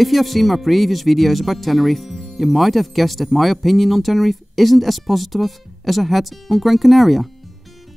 If you have seen my previous videos about Tenerife, you might have guessed that my opinion on Tenerife isn't as positive as I had on Gran Canaria.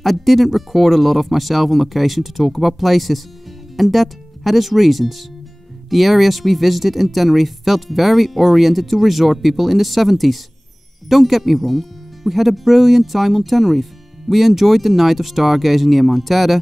I didn't record a lot of myself on location to talk about places, and that had its reasons. The areas we visited in Tenerife felt very oriented to resort people in the 70s. Don't get me wrong, we had a brilliant time on Tenerife. We enjoyed the night of stargazing near Mount Teide,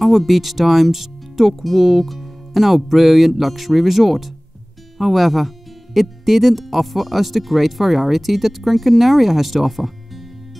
our beach times, dog walk, and our brilliant luxury resort. However, it didn't offer us the great variety that Gran Canaria has to offer.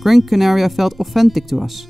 Gran Canaria felt authentic to us.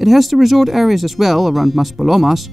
It has the resort areas as well around Maspalomas,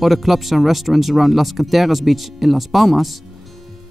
or the clubs and restaurants around Las Canteras beach in Las Palmas.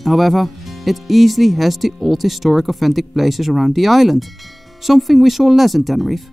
However, it easily has the old historic authentic places around the island, something we saw less in Tenerife.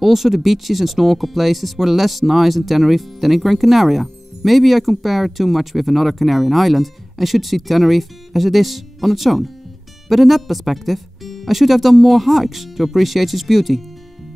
Also, the beaches and snorkel places were less nice in Tenerife than in Gran Canaria. Maybe I compare it too much with another Canarian island and should see Tenerife as it is on its own. But in that perspective, I should have done more hikes to appreciate its beauty.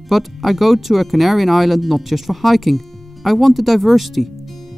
But I go to a Canarian island not just for hiking, I want the diversity,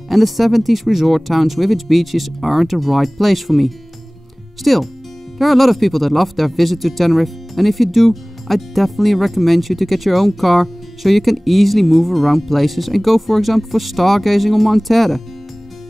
and the 70s resort towns with its beaches aren't the right place for me. Still, there are a lot of people that love their visit to Tenerife, and if you do, I definitely recommend you to get your own car so you can easily move around places and go, for example, for stargazing on Mount Teide.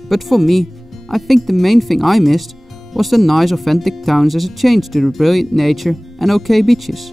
But for me, I think the main thing I missed was the nice authentic towns as a change to the brilliant nature and okay beaches.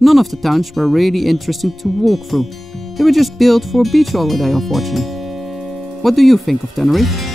None of the towns were really interesting to walk through. They were just built for a beach holiday, unfortunately. What do you think of Tenerife?